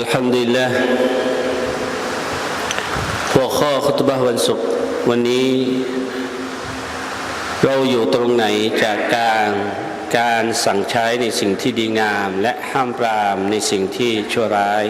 الحمد لله หัวข้อคุตบะห์วันศุกร์วันนี้ เราอยู่ตรงไหนจากการการสั่งใช้ในสิ่งที่ดีงาม และห้ามปรามในสิ่งที่ชั่วร้าย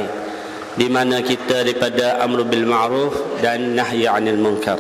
di mana kita daripada amru bil ma'ruf dan nahyi 'anil munkar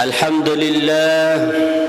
Alhamdulillah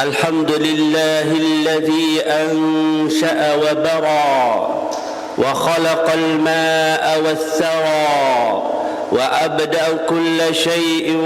الحمد لله الذي أنشأ وبرى وخلق الماء والثرى وأبدأ كل شيء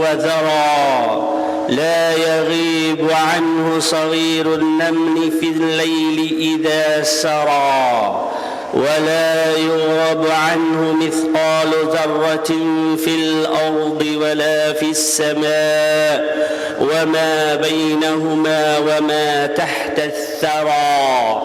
وذرى لا يغيب عنه صغير النمل في الليل إذا سرى ولا يغرب عنه مثقال ذرة في الأرض ولا في السماء وما بينهما وما تحت الثرى.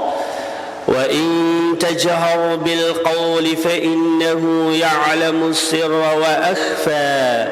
وإن تجهر بالقول فإنه يعلم السر وأخفى.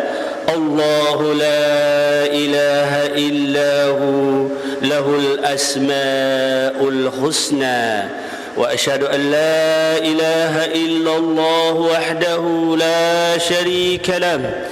الله لا إله إلا هو له الأسماء الحسنى. وأشهد أن لا إله إلا الله وحده لا شريك له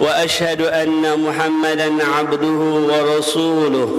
وأشهد أن محمدا عبده ورسوله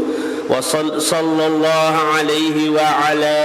وصلى الله عليه وعلى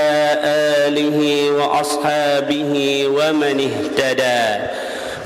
آله وأصحابه ومن اهتدى.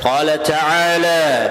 قال تعالى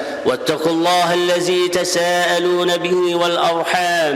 واتقوا الله الذي تساءلون به والارحام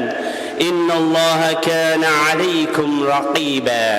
ان الله كان عليكم رقيبا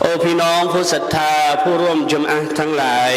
โอ้พี่น้องผู้ศรัทธาผู้ร่วมจุมอะห์ทั้งหลาย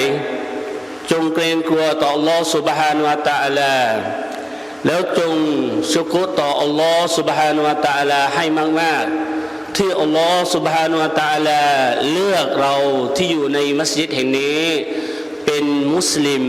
จงเกรงกลัวต่ออัลลอฮ์ سبحانه และ تعالى แล้วจงชุกรต่ออัลลอฮ์ سبحانه และ تعالى ให้มากๆ ที่อัลลอฮ์ سبحانه และ تعالى เลือกเราที่อยู่ในมัสยิดแห่งนี้ เป็นมุสลิม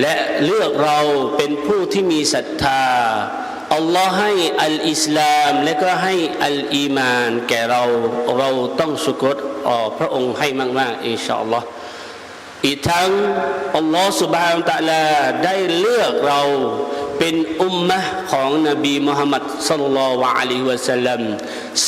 และเลือกเราเป็นผู้ที่มีศรัทธาอัลลอฮ์ให้อัลอิสลาม และก็ให้อัลอีมาน แก่เราเราต้องสุกตออพระองค์ให้มากๆอินชาอัลลอฮ์อีกทั้งอัลลอฮ์สุบฮานตะลาได้เลือกเราเป็นอุมมะของนบีมุฮัมมัดสุลลัลวะอะลัยวะสัลลัม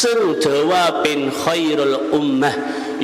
ซึ่งถือว่าเป็นคอยรุลอุมมะ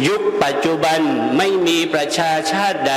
ยุคปัจจุบันไม่มีประชาชาติใด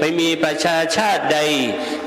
ไม่มีประชาชาติใด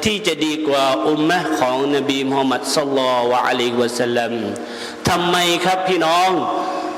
ที่จะดีกว่าอุมมะของนบีมุฮัมมัดสัลลัลอะลัยฮิวะสัลลัมทำไมครับพี่น้อง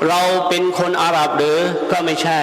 เราเป็นคนอาหรับหรือก็ไม่ใช่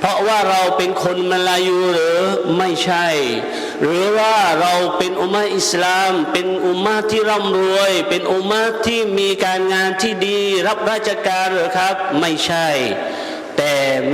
เพราะว่าเราเป็นคนมาลายูหรือไม่ใช่ หรือว่าเราเป็นอุมมะอิสลาม เป็นอุมมะที่ร่ำรวย เป็นอุมมะที่มีการงานที่ดี รับราชการหรือครับ ไม่ใช่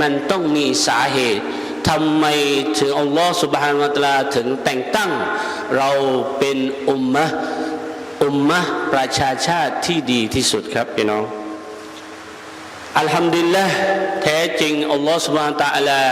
มันต้องมีสาเหตุทำไมถึงอัลลอฮ์สุบฮานวะตลาถึงแต่งตั้ง เราเป็นอุมมะอุมมะประชาชาติที่ดีที่สุดครับพี่น้องอัลฮัมดุลิลละแท้จริงอัลลอฮฺสุบฮานตะอาลา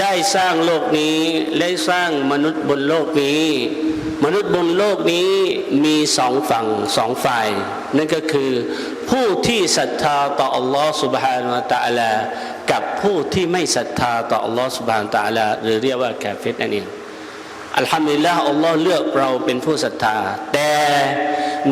ได้สร้างโลกนี้และสร้างมนุษย์บนโลกนี้ มนุษย์บนโลกนี้มีสองฝั่งสองฝ่าย นั่นก็คือผู้ที่ศรัทธาต่ออัลลอฮฺสุบฮานตะอาลา กับผู้ที่ไม่ศรัทธาต่ออัลลอฮฺสุบฮานตะอาลาหรือเรียกว่ากาเฟตนั่นเองอัลฮัมดุลิลละอัลลอฮ์เลือกเราเป็นผู้ศรัทธา แต่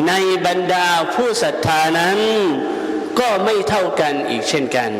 ในบรรดาผู้ศรัทธานั้นก็ไม่เท่ากันอีกเช่นกัน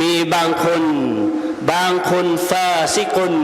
มีบางคน บางคนฟาซิกุน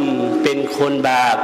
เป็นคนบาป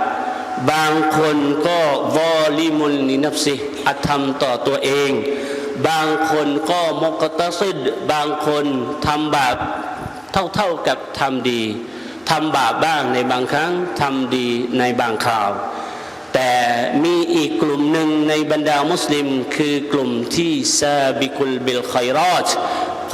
บางคนก็วอลิมุลนินับซิอธรรมต่อตัวเอง บางคนก็มกตะซิดบางคนทำบาป เท่าๆกับทำดีทำบาปบ้างในบางครั้งทำดีในบางคราว แต่มีอีกกลุ่มหนึ่งในบรรดามุสลิม คือกลุ่มที่ซาบิกุลบิลไครอจ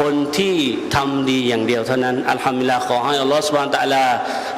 คนที่ทำดีอย่างเดียวเท่านั้นอัลฮัมดุลิลลาห์ขอให้อัลลอฮฺสุบานตะลา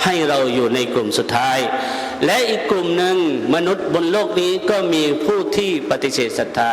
ให้เราอยู่ในกลุ่มสุดท้าย และอีกกลุ่มหนึ่งมนุษย์บนโลกนี้ก็มีผู้ที่ปฏิเสธศรัทธา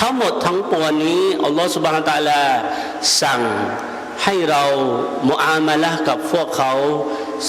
ทั้งหมดทั้งปวงนี้อัลลอฮฺสุบานตะลาสั่ง ให้เรามุอามาละกับพวกเขา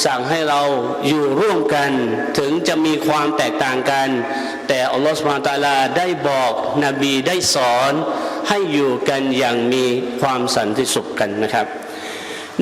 สั่งให้เราอยู่ร่วมกัน ถึงจะมีความแตกต่างกัน แต่อัลลอฮฺสุบฮานตะอาลาได้บอกนบีได้สอนให้อยู่กันอย่างมีความสันติสุขกันนะครับ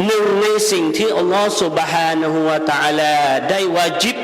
หนึ่งในสิ่งที่อัลลอฮฺสุบฮานะฮูวตะอาลาได้วาจิบ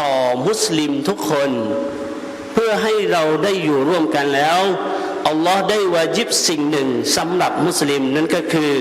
ต่อมุสลิมทุกคน เพื่อให้เราได้อยู่ร่วมกันแล้วอัลลอฮ์ได้วาจิบสิ่งหนึ่งสำหรับมุสลิมนั่นก็คือ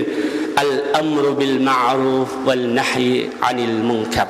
อัลอัมรุบิลมารูฟวัลนะฮีอานิลมุนคับ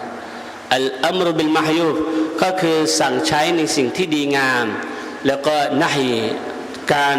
อัลอัมรุบิลมาฮยูฟก็คือสั่งใช้ในสิ่งที่ดีงาม แล้วก็นะฮีการ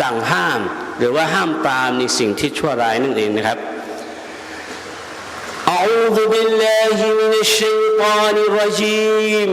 สั่งห้าม หรือว่าห้ามปรามในสิ่งที่ชั่วร้ายนั่นเองนะครับ أعوذ بالله من الشيطان الرجيم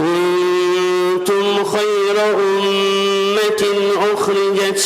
كنتم خير أمة أخرجت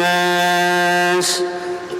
للناس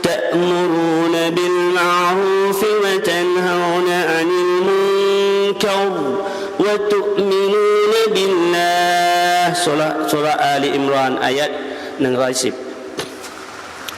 تأمرون بالمعروف وتنهون عن المنكر وتؤمنون بالله سورة, سورة آل إمران آيات 110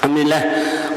อัลฮัมดุลิลละ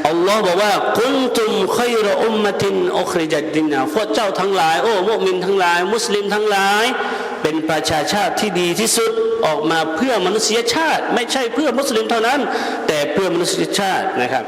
อัลลอฮ์บอกว่าคุนตุมขัยรอุมมะตินอุคริจัดดินนาพวกเจ้าทั้งหลาย โอ้มุมินทั้งหลาย มุสลิมทั้งหลาย เป็นประชาชาติที่ดีที่สุดออกมาเพื่อมนุษยชาติ ไม่ใช่เพื่อมุสลิมเท่านั้น แต่เพื่อมนุษยชาตินะครับ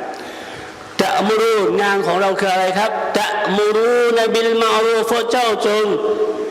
ตะมูรูงานของเราคืออะไรครับตะมูรูนบิลมารูฟเจ้าจง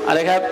อะไรครับ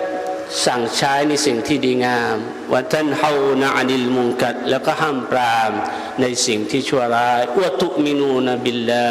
สั่งใช้ในสิ่งที่ดีงามวัตันฮาวนาอนิลมุงกัดแล้วก็ห้ามปรามในสิ่งที่ชั่วร้ายวตุมินูนบิลลา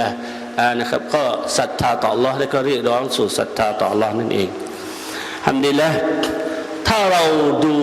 อ่านะครับก็ศรัทธาต่อ Allah แล้วก็เรียกร้องสู่ศรัทธาต่อ Allah นั่นเองทำดีแล้วถ้าเราดู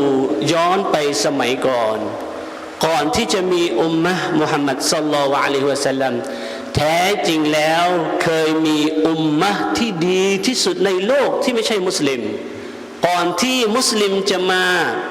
ย้อนไปสมัยก่อน ก่อนที่จะมีอุมมะมุฮัมมัดสัลลัลลอฮุอะลัยฮิวะสัลลัม แท้จริงแล้วเคยมีอุมมะที่ดีที่สุดในโลกที่ไม่ใช่มุสลิม ก่อนที่มุสลิมจะมา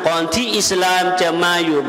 ก่อนที่อิสลามจะมาอยู่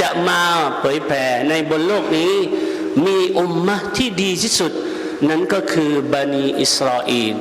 จะมาเผยแผ่ในบนโลกนี้ มีอุมมะที่ดีที่สุด นั้นก็คือบันิอิสราเอล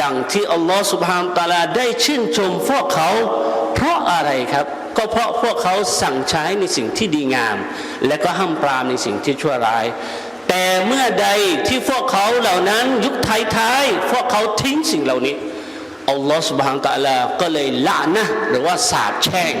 ดังที่อัลลอฮฺสุบฮานตะอาลาได้ชื่นชมพวกเขา เพราะอะไรครับ ก็เพราะพวกเขาสั่งใช้ในสิ่งที่ดีงาม และก็ห้ามปรามในสิ่งที่ชั่วร้าย แต่เมื่อใดที่พวกเขาเหล่านั้นยุคท้ายๆพวกเขาทิ้งสิ่งเหล่านี้อัลลอฮฺสุบฮานตะอาลาก็เลยละนะหรือว่าสาบแช่ง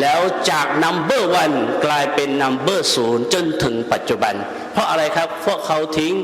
แล้วจากนัมเบอร์วันกลายเป็นนัมเบอร์ศูนย์จนถึงปัจจุบัน เพราะอะไรครับ พวกเขาทิ้ง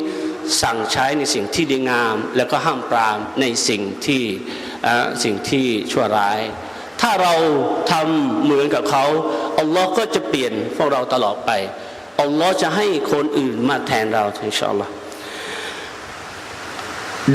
สั่งใช้ในสิ่งที่ดีงาม แล้วก็ห้ามปรามในสิ่งที่สิ่งที่ชั่วร้าย ถ้าเราทำเหมือนกับเขาอัลลอฮ์ก็จะเปลี่ยนพวกเราตลอดไป อัลลอฮ์จะให้คนอื่นมาแทนเราอินชาอัลลอฮ์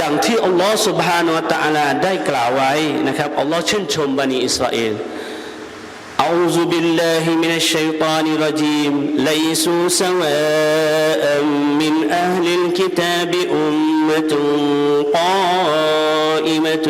ดังที่อัลลอฮ์ سبحانه และ تعالى ได้กล่าวไว้นะครับ อัลลอฮ์ชื่นชมบันิอิสราเอล أعوذ بالله من الشيطان الرجيم ليسوا سواء من أهل الكتاب أمة قائمة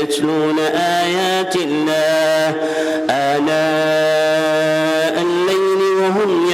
يتلون آيات الله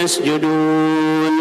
يسجدون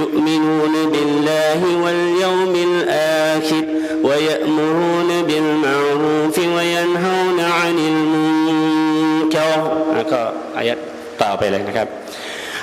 يؤمنون بالله واليوم الآخر ويأمرون بالمعروف وينهون عن المنكر แล้วก็อายัดต่อไปเลยนะครับ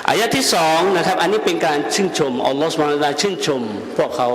อายะที่สองนะครับ อันนี้เป็นการชื่นชมอัลลอฮฺสุบฮานะฮูวะตะอาลาชื่นชมพวกเขา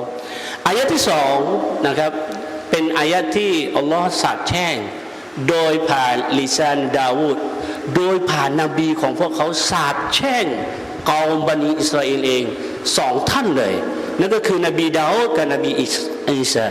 อายะที่สองนะครับ เป็นอายะที่อัลลอฮฺสาบแช่ง โดยผ่านลิซานดาวูด โดยผ่านนบีของพวกเขาสาบแช่ง กอมบันิอิสราเอลเองสองท่านเลย นั่นก็คือนบีดาวูดกับนบีอิสา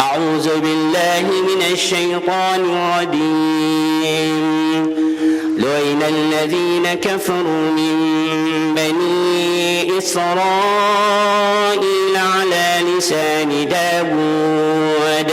أعوذ بالله من الشيطان الرجيم لعن الذين كفروا من بني إسرائيل على لسان داود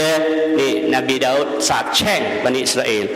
นี่นบีดาวูดสาบแช่งบันิอิสราเอล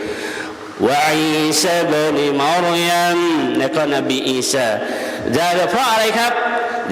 وعيسى بن مريم แล้วก็นบีอีสา ได้เพราะอะไรครับ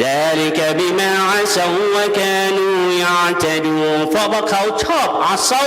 ذلك بما عصوا وكانوا يعتدون เพราะว่าเขาชอบอาเซา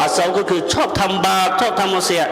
อาเซาก็คือชอบทำบาปชอบทำมุเสีย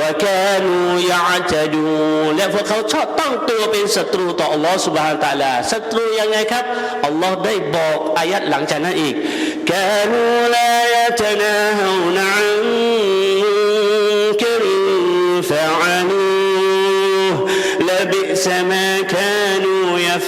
وكانوا يعتدون และพวกเขาชอบตั้งตัวเป็นศัตรูต่อ Allah سبحانه และ تعالى ศัตรูยังไงครับ Allah ได้บอกอายัดหลังจากนั้นอีก كانوا لا يتناهون عن منكر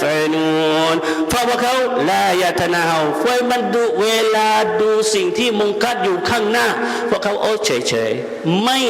ฟิเพราะว่าเขาลายาทนาเฮาไฟมันดูเวลาดูสิ่งที่มุงคัดอยู่ข้างหน้าพวกเขาโอ้เฉยๆไม่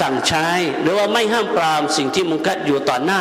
สั่งใช้หรือว่าไม่ห้ามปรามสิ่งที่มุงคัดอยู่ต่อหน้า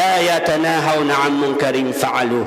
ลายาทนาเฮานามมุงคาริมฟาลู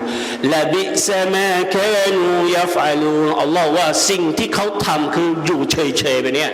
ละบิซสมาแคนูยาฟาลูอัลลอฮ์ว่าสิ่งที่เขาทำคืออยู่เฉยๆไปเนี่ย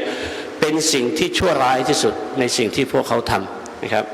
เป็นสิ่งที่ชั่วร้ายที่สุดในสิ่งที่พวกเขาทำนะครับ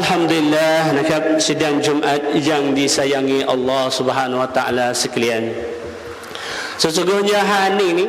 Alhamdulillah นะครับ sidang Jumat yang disayangi Allah Subhanahu wa taala sekalian. Sesungguhnya hari ini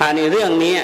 hari เรื่องนี้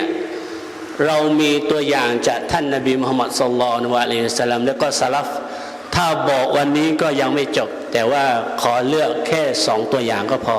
เรามีตัวอย่างจากท่านนบีมุฮัมมัดศ็อลลัลลอฮุอะลัยฮิวะสัลลัมแล้วก็สลัฟถ้าบอกวันนี้ก็ยังไม่จบ แต่ว่าขอเลือกแค่สองตัวอย่างก็พอ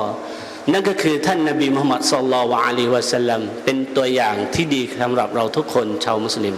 นั่นก็คือท่านนบีมุฮัมมัดศ็อลลัลลอฮุอะลัยฮิวะสัลลัมเป็นตัวอย่างที่ดีสำหรับเราทุกคนชาวมุสลิม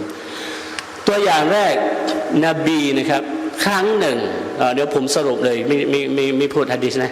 ตัวอย่างแรกนบีนะครับ ครั้งหนึ่งเเดี๋ยวผมสรุปเลยม่ไม่ไม่ไม่พูดฮะดิษนะ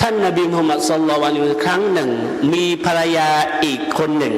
ท่านนบีมุฮัมมัดสุลลัลลอยฮิวะซัลลัมครั้งหนึ่ง มีภรรยาอีกคนหนึ่ง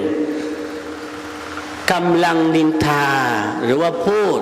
กำลังนินทาหรือว่าพูด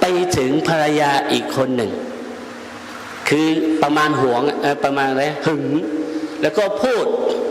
ไปถึงภรรยาอีกคนหนึ่ง คือประมาณห่วงประมาณอะไรหึงแล้วก็พูด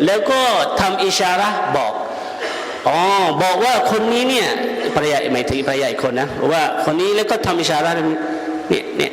แล้วก็ทำอิชาระบอก อ๋อบอกว่าคนนี้เนี่ยภรรยาหมายถึงภรรยาอีกคนนะว่าคนนี้แล้วก็ทำอิชาระเนี่ยเนี่ย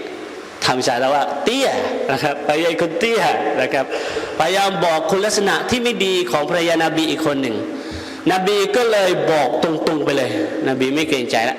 ทำอิชาระว่าเตี้ยนะครับภรรยาคนเตี้ยนะครับพยายามบอกคุณลักษณะที่ไม่ดีของภรรยานาบีอีกคนหนึ่งนบีก็เลยบอกตรงๆไปเลย นบีไม่เกรงใจละ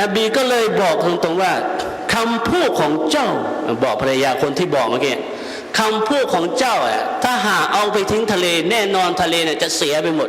นบีก็เลยบอกตรงๆว่าคำพูดของเจ้าบอกภรรยาคนที่บอกเมื่อกี้คำพูดของเจ้าอะถ้าหากเอาไปทิ้งทะเลแน่นอนทะเลเนี่ยจะเสียไปหมด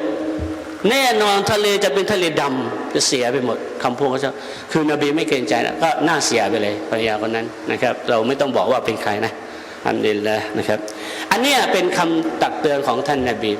แน่นอนทะเลจะเป็นทะเลดำจะเสียไปหมดคำพูดเขาจะคือนบีไม่เกรงใจนะก็น่าเสียไปเลยภรรยาคนนั้นนะครับ เราไม่ต้องบอกว่าเป็นใครนะอันเดลละนะครับ อันนี้เป็นคำตักเตือนของท่านนบี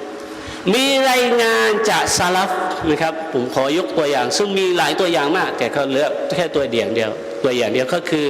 มีรายงานจากซาลฟนะครับ ผมขอยกตัวอย่าง ซึ่งมีหลายตัวอย่างมาก แต่เขาเลือกแค่ตัวเดียวเดียวตัวอย่างเดียวก็คือ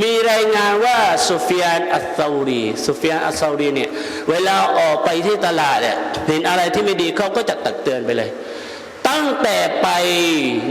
มีรายงานว่าสุฟิยานอัสซารีสุฟิยานอัสซารีเนี่ย เวลาออกไปที่ตลาดเนี่ยเห็นอะไรที่ไม่ดีเขาก็จะตักเตือนไปเลย ตั้งแต่ไป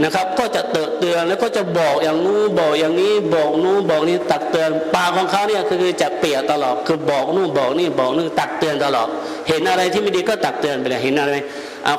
นะครับก็จะเตือนเตือนแล้วก็จะบอกอย่างนู้นบอกอย่างนี้บอกนู้นบอกนี้ตักเตือนปากของเขาเนี่ยคือจะเปียกตลอดคือบอกนู่นบอกนี่บอกนู่นตักเตือนตลอดเห็นอะไรที่ไม่ดีก็ตักเตือนไปเลยเห็นอะไร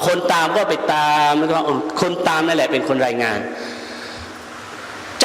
คนตามก็ไปตามแล้วก็คนตามนั่นแหละเป็นคนรายงาน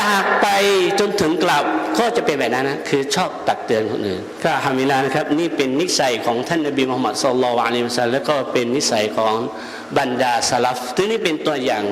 จากไปจนถึงกลับก็จะเป็นแบบนั้นนะคือชอบตักเตือนคนอื่นก็ฮามิลานะครับนี่เป็นนิสัยของท่านนบีมุฮัมมัดสุลลัลอะลัยฮิวะซัลลัมแล้วก็เป็นนิสัยของบรรดาสลับที่นี่เป็นตัวอย่าง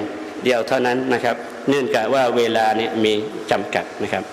เดียวเท่านั้นนะครับ เนื่องจากว่าเวลาเนี่ยมีจำกัดนะครับ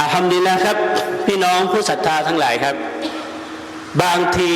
อัลฮัมดุลิลละครับ พี่น้องผู้ศรัทธาทั้งหลายครับ บางที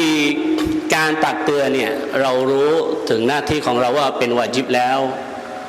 การตักเตือนเนี่ยเรารู้ถึงหน้าที่ของเราว่าเป็นวาจิบแล้ว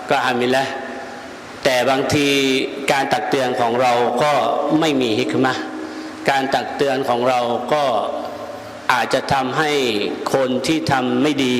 ก็อามินละ แต่บางทีการตักเตือนของเราก็ไม่มีฮิกมะการตักเตือนของเราก็อาจจะทำให้คนที่ทำไม่ดี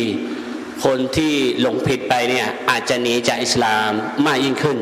คนที่หลงผิดไปเนี่ยอาจจะหนีจากอิสลามมากยิ่งขึ้น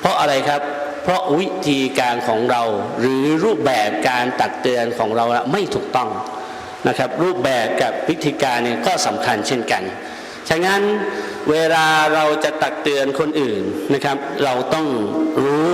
เพราะอะไรครับ เพราะวิธีการของเราหรือรูปแบบการตักเตือนของเราไม่ถูกต้องนะครับ รูปแบบกับวิธีการเนี่ยก็สำคัญเช่นกัน ฉะนั้น เวลาเราจะตักเตือนคนอื่นนะครับ เราต้องรู้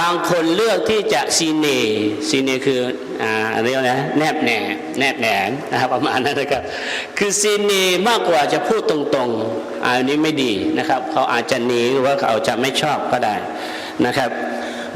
บางคนเลือกที่จะซีเนซีเนคืออ่าเรียกนะแนบแหนแนบแหนนะครับประมาณนั้นนะครับ คือซีเนมากกว่าจะพูดตรงๆอันนี้ไม่ดีนะครับ เขาอาจจะหนีหรือว่าเขาจจะไม่ชอบก็ได้นะครับ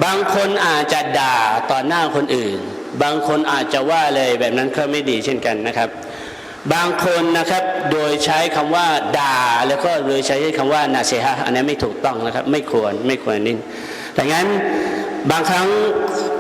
บางคนอาจจะด่าต่อหน้าคนอื่น บางคนอาจจะว่าเลยแบบนั้นก็ไม่ดีเช่นกันนะครับ บางคนนะครับโดยใช้คำว่าด่า แล้วก็โดยใช้คำว่านาเซฮะอันนี้ไม่ถูกต้องนะครับ ไม่ควรไม่ควรนิ่งดังนั้นบางครั้ง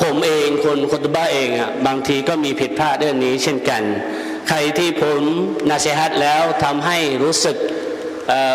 ผมเองคนคนตบ้าเองอะบางทีก็มีผิดพลาดเรื่องนี้ เช่นกัน ใครที่ผมนาเซฮัตแล้วทำให้รู้สึก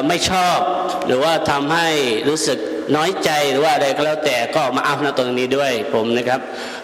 ไม่ชอบ หรือว่าทำให้รู้สึกน้อยใจหรือว่าอะไรก็แล้วแต่ก็มาอัฟนะตรงนี้ด้วยผมนะครับ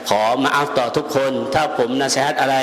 ขอมาอัฟต่อทุกคน ถ้าผมนาเซฮัตอะไร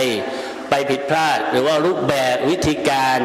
ไปผิดพลาดหรือว่ารูปแบบวิธีการ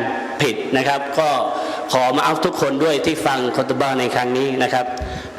ผิดนะครับ ก็ขอมาเอาทุกคนด้วยที่ฟังคอตบ้าในครั้งนี้นะครับ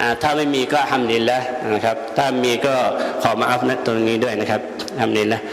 อ่าถ้าไม่มีก็ทำดีแล้วนะครับ ถ้ามีก็ขอมาเอาณตรงนี้ด้วยนะครับทำดีแล้ว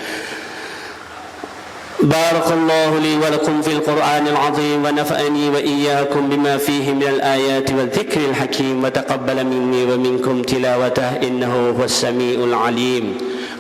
بارك الله لي ولكم في القرآن العظيم ونفعني وإياكم بما فيه من الآيات والذكر الحكيم وتقبل مني ومنكم تلاوته إنه هو السميع العليم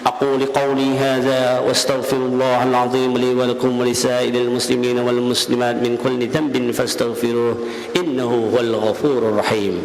أقول قولي هذا واستغفر الله العظيم لي ولكم ولسائر المسلمين والمسلمات من كل ذنب فاستغفروه إنه هو الغفور الرحيم.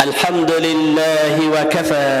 الحمد لله وكفى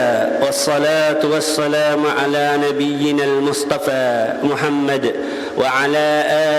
والصلاة والسلام على نبينا المصطفى محمد وعلى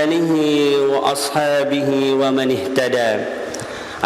آله وأصحابه ومن اهتدى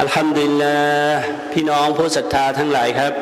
الحمد لله พี่น้องผู้ศรัทธาทั้งหลายครับ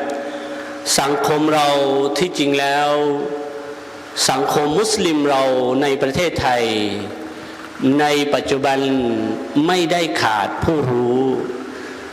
สังคมเราที่จริงแล้ว สังคมมุสลิมเราในประเทศไทย ในปัจจุบันไม่ได้ขาดผู้รู้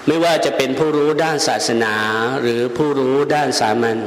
ไม่ว่าจะเป็นผู้รู้ด้านศาสนาหรือผู้รู้ด้านสามัญ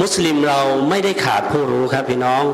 มุสลิมเราไม่ได้ขาดผู้รู้ครับพี่น้อง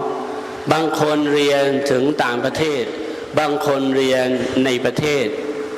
บางคนเรียนถึงต่างประเทศ บางคนเรียนในประเทศ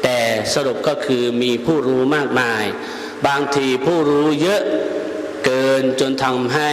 แต่สรุปก็คือมีผู้รู้มากมาย บางทีผู้รู้เยอะเกินจนทำให้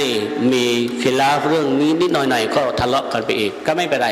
มีคิลาเรื่องนี้นิดหน่อยๆก็ทะเลาะกันไปอีกก็ไม่เป็นไร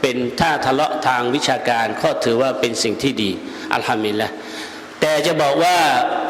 เป็นถ้าทะเลาะทางวิชาการก็ถือว่าเป็นสิ่งที่ดีอัลฮัมดุลิลละ แต่จะบอกว่า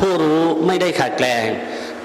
ผู้รู้ไม่ได้ขาดแคลน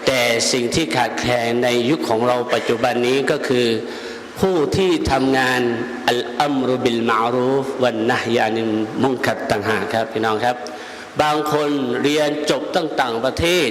แต่สิ่งที่ขาดแคลนในยุคของเราปัจจุบันนี้ก็คือ ผู้ที่ทำงานอัลอัมรุบิลมารูฟวันนะฮยานินมุงคัดต่างหากครับพี่น้องครับ บางคนเรียนจบตั้งต่างประเทศ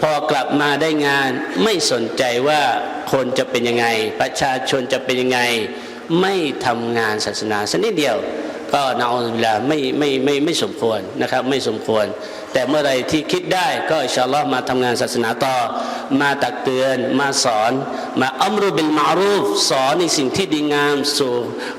พอกลับมาได้งานไม่สนใจว่าคนจะเป็นยังไง ประชาชนจะเป็นยังไง ไม่ทำงานศาสนาสักนิดเดียว ก็นาอุลาไม่ไม่ไม่ไม่สมควรนะครับไม่สมควร แต่เมื่อไรที่คิดได้ก็อินชาอัลลอฮ์มาทำงานศาสนาต่อ มาตักเตือน มาสอน มาอัมรุบิลมารูฟสอนในสิ่งที่ดีงาม สู่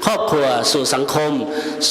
ครอบครัว สู่สังคม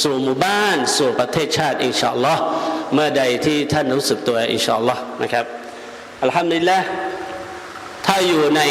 สู่หมู่บ้าน สู่ประเทศชาติอินชาอัลลอฮ์เมื่อใดที่ท่านรู้สึกตัวอินชาอัลลอฮ์นะครับอัลฮัมดุลิลละถ้าอยู่ใน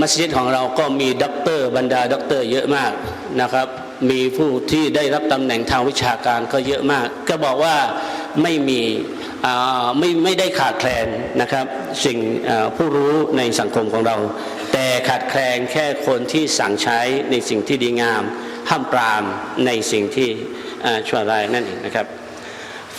มัสยิดของเราก็มีด็อกเตอร์บรรดาด็อกเตอร์เยอะมากนะครับ มีผู้ที่ได้รับตำแหน่งทางวิชาการก็เยอะมาก ก็บอกว่าไม่มีอ่าไม่ไม่ได้ขาดแคลนนะครับ สิ่งผู้รู้ในสังคมของเรา แต่ขาดแคลนแค่คนที่สั่งใช้ในสิ่งที่ดีงาม ห้ามปรามในสิ่งที่ชั่วร้ายนั่นเองนะครับ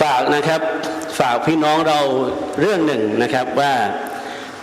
ฝากนะครับฝากพี่น้องเราเรื่องหนึ่งนะครับว่า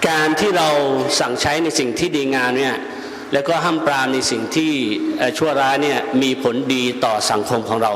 การที่เราสั่งใช้ในสิ่งที่ดีงามเนี่ย แล้วก็ห้ามปรามในสิ่งที่ชั่วร้ายเนี่ยมีผลดีต่อสังคมของเรา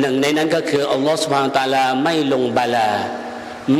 หนึ่งในนั้นก็คืออัลลอฮฺสุบฮานตาลาไม่ลงบาลา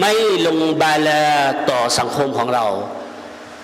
ไม่ลงบาลาต่อสังคมของเรา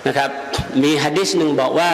นะครับมีฮะดิษหนึ่งบอกว่า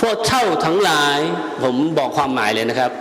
พวกเจ้าทั้งหลาย ผมบอกความหมายเลยนะครับ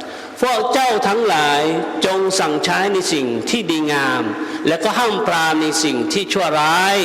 พวกเจ้าทั้งหลายจงสั่งใช้ในสิ่งที่ดีงาม และก็ห้ามปรามในสิ่งที่ชั่วร้าย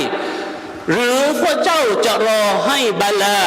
หรือพวกเจ้าจะรอให้บาลา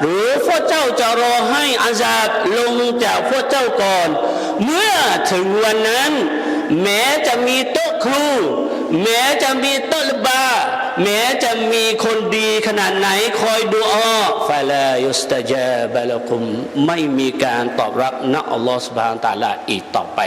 หรือพวกเจ้าจะรอให้อาซาบลงจากพวกเจ้าก่อน เมื่อถึงวันนั้น แม้จะมีโต๊ะครู แม้จะมีโต๊ะบาแม้จะมีคนดีขนาดไหนคอยดูอาฟาลายุสตาเจาบะลกุมไม่มีการตอบรับนะอัลลอฮฺสุบฮานตาลาอีกต่อไป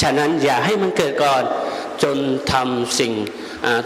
ฉะนั้นอย่าให้มันเกิดก่อน จนทำสิ่ง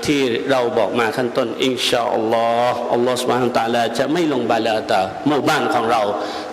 ที่เราบอกมาขั้นต้น อินชาอัลลอฮ์อัลลอฮ์สุบฮานตะอาลาจะไม่ลงบาลาต่อหมู่บ้านของเรา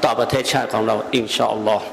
ต่อประเทศชาติของเรา อินชาอัลลอฮ์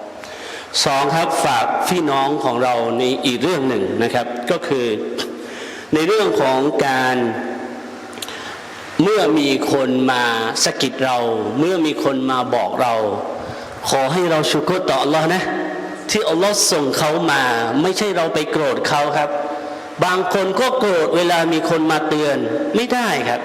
สองครับฝากพี่น้องของเราในอีกเรื่องหนึ่งนะครับ ก็คือในเรื่องของการเมื่อมีคนมาสะกิดเรา เมื่อมีคนมาบอกเรา ขอให้เราชุกรต่ออัลลอฮ์นะ ที่อัลลอฮ์ส่งเขามา ไม่ใช่เราไปโกรธเขาครับ บางคนก็โกรธเวลามีคนมาเตือนไม่ได้ครับ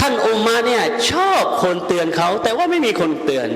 ท่านอุมมะเนี่ยชอบคนเตือนเขาแต่ว่าไม่มีคนเตือน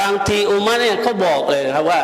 บางทีอุมมะเนี่ยเขาบอกเลยครับว่า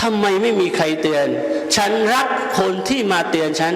ทำไมไม่มีใครเตือน ฉันรักคนที่มาเตือนฉัน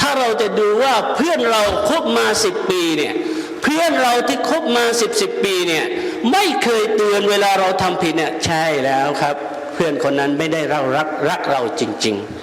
ถ้าเราจะดูว่าเพื่อนเราคบมาสิบปีเนี่ยเพื่อนเราที่คบมาสิบสิบปีเนี่ยไม่เคยเตือนเวลาเราทำผิดเนี่ยใช่แล้วครับ เพื่อนคนนั้นไม่ได้เรารักรักเราจริง ๆ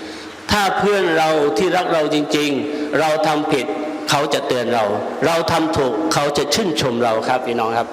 ถ้าเพื่อนเราที่รักเราจริง ๆ เราทำผิดเขาจะเตือนเรา เราทำถูกเขาจะชื่นชมเราครับพี่น้องครับ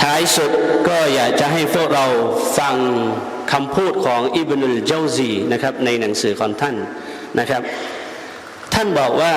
ท้ายสุดก็อยากจะให้พวกเราฟังคำพูดของอิบนุลเจาซีนะครับในหนังสือของท่านนะครับ ท่านบอกว่า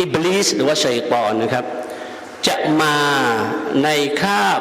อิบลิสหรือว่าชัยตอนนะครับ จะมาในคาบ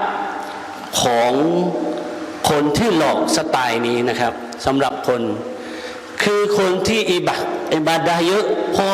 ของ คนที่หลอกสไตล์นี้นะครับสำหรับคน คือคนที่อิบะอิบาดาเยอะพอ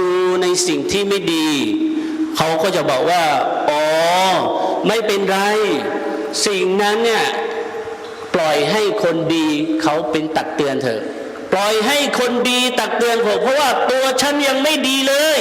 ดูในสิ่งที่ไม่ดี เขาก็จะบอกว่า อ๋อ ไม่เป็นไร สิ่งนั้นเนี่ยปล่อยให้คนดีเขาเป็นตักเตือนเถอะ ปล่อยให้คนดีตักเตือนผมเพราะว่าตัวฉันยังไม่ดีเลย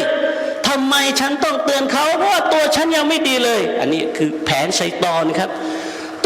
ทำไมฉันต้องเตือนเขาเพราะว่าตัวฉันยังไม่ดีเลย อันนี้คือแผนไซตอนครับ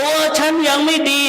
ตัวฉันยังไม่ดี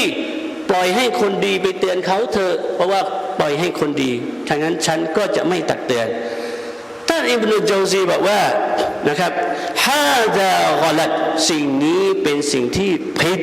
ปล่อยให้คนดีไปเตือนเขาเถอะเพราะว่าปล่อยให้คนดีถ้างั้นฉันก็จะไม่ตักเตือนท่านอิบนุจาซีบอกว่านะครับฮาซากลัดสิ่งนี้เป็นสิ่งที่ผิด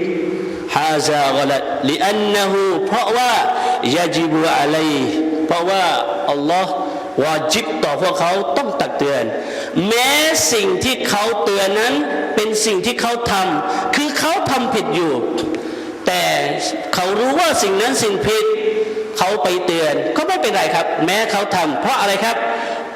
ฮาซากลัดลิอันนะฮูเพราะว่ายาจิบุอะลัยเพราะว่าอัลลอฮ์วาจิบต่อพวกเขาต้องตักเตือน แม้สิ่งที่เขาเตือนนั้น เป็นสิ่งที่เขาทำคือเขาทำผิดอยู่ แต่เขารู้ว่าสิ่งนั้นสิ่งผิด เขาไปเตือนก็ไม่เป็นไรครับ แม้เขาทำเพราะอะไรครับ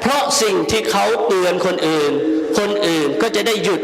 เพราะสิ่งที่เขาเตือนคนอื่น คนอื่นก็จะได้หยุด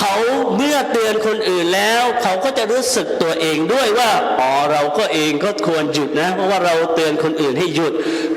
เขาเมื่อเตือนคนอื่นแล้ว เขาก็จะรู้สึกตัวเองด้วยว่าอ๋อเราก็เองก็ควรหยุดนะ เพราะว่าเราเตือนคนอื่นให้หยุด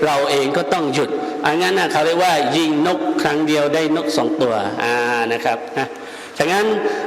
เราเองก็ต้องหยุดอันนั้นนะเขาเรียกว่ายิงนกครั้งเดียวได้นกสองตัวอ่านะครับนะฉะนั้น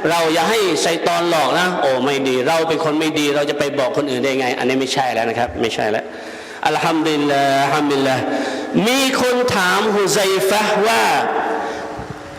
เราอย่าให้ไซตอนหลอกนะโอ้ไม่ดี เราเป็นคนไม่ดีเราจะไปบอกคนอื่นได้ไง อันนี้ไม่ใช่แล้วนะครับ ไม่ใช่แล้วอัลฮัมดุลิลลาห์ฮัมดุลิลลามีคนถามฮุไซฟะว่า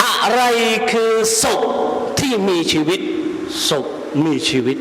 อะไรคือศพ ที่มีชีวิตศพมีชีวิต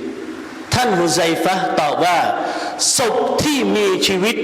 ท่านฮุไซฟะตอบว่าศพที่มีชีวิต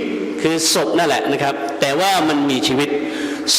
คือศพนั่นแหละนะครับ แต่ว่ามันมีชีวิต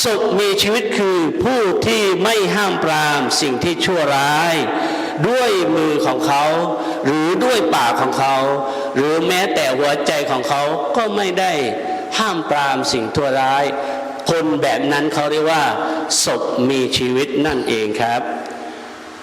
ศพมีชีวิตคือผู้ที่ไม่ห้ามปรามสิ่งที่ชั่วร้าย ด้วยมือของเขา หรือด้วยปากของเขา หรือแม้แต่หัวใจของเขาก็ไม่ได้ห้ามปรามสิ่งทั่วร้าย คนแบบนั้นเขาเรียกว่าศพมีชีวิตนั่นเองครับ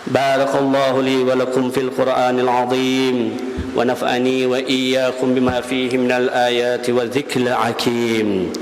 بارك الله لي ولكم في القرآن العظيم ونفعني وإياكم بما فيه من الآيات والذكر الحكيم.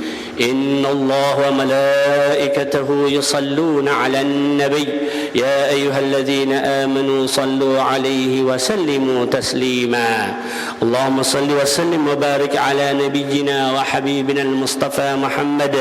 إن الله وملائكته يصلون على النبي. يا أيها الذين آمنوا صلوا عليه وسلموا تسليما. اللهم صل وسلم وبارك على نبينا وحبيبنا المصطفى محمد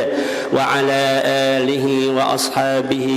وعلى آله وأصحابه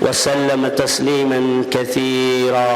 وسلم تسليما كثيرا.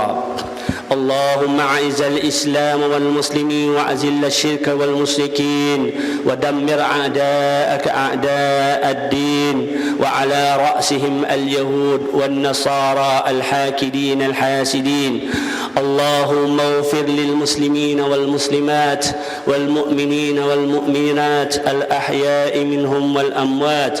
اللهم اعز الإسلام والمسلمين وأذل الشرك والمشركين ودمر أعداءك أعداء الدين وعلى رأسهم اليهود والنصارى الحاكدين الحاسدين. اللهم اغفر للمسلمين والمسلمات والمؤمنين والمؤمنات الأحياء منهم والأموات.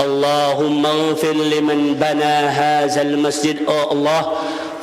اللهم اغفر لمن بنى هذا المسجد. أو الله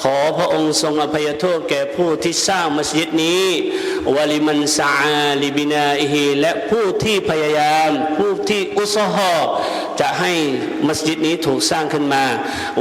ขอพระองค์ทรงอภัยโทษแก่ผู้ที่สร้างมัสยิดนี้วะลิมันซาอาลิบินาอิฮีและผู้ที่พยายาม ผู้ที่อุสฮอจะให้มัสยิดนี้ถูกสร้างขึ้นมา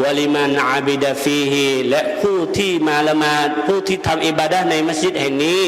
วะลิมันอาบิดาฟีฮีและผู้ที่มาละมาดผู้ที่ทำอิบาดะในมัสยิดแห่งนี้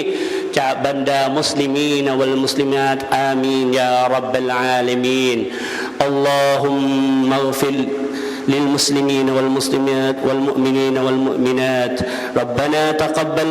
จากบรรดามุสลิมีนวลมุสลิมาตอามีนยารับบัลอาลามีนอัลลอฮุมมัฟิร للمسلمين والمسلمات والمؤمنين والمؤمنات. ربنا تقبل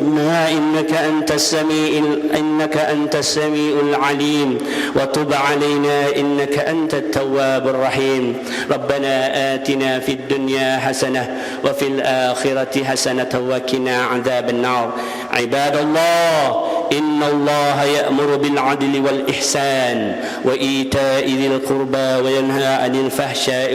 منا إنك أنت السميع إنك أنت السميع العليم. وتب علينا إنك أنت التواب الرحيم. ربنا آتنا في الدنيا حسنة وفي الآخرة حسنة وقنا عذاب النار. عباد الله إن الله يأمر بالعدل والإحسان وإيتاء ذي القربى وينهى عن الفحشاء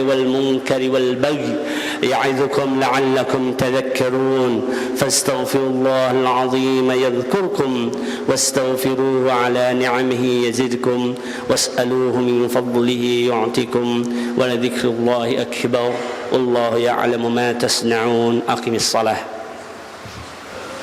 والمنكر والبغي يعظكم لعلكم تذكرون فاستغفروا الله العظيم يذكركم واستغفروه على نعمه يزدكم واسألوه من فضله يعطكم ولذكر الله أكبر والله يعلم ما تصنعون. أقم الصلاة.